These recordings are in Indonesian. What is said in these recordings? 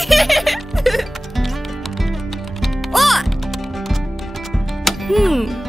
Hmm.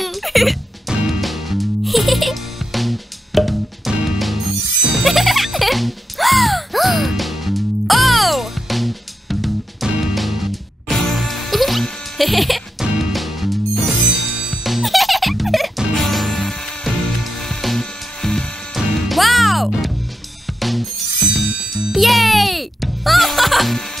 Ah!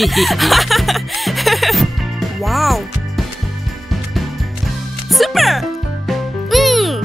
wow. Super. Mm.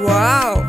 wow.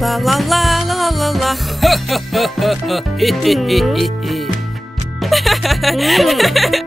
la la la la la la. mm. mm.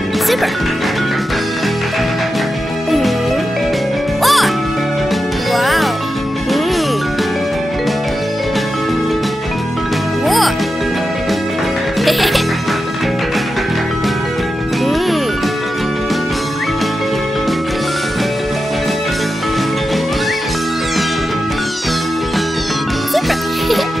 Hehehe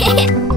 Hehehe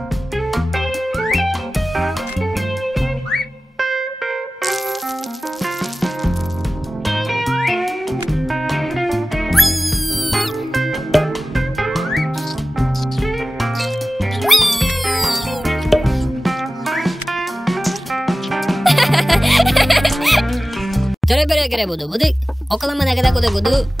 boleh bodoh bodoh. Oke lama naik aku tuh bodoh.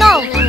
No.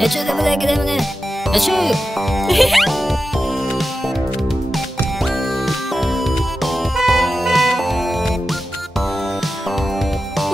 えちゅうでもねけでもね。えちゅうう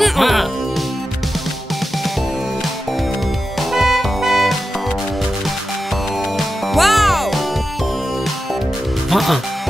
んうん。わお、うんうん。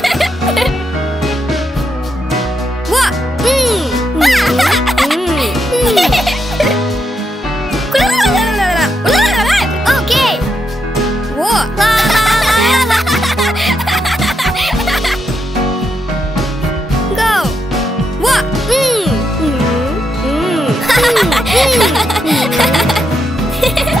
哈哈哈哈哈！哈哈。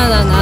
la la la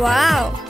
Wow!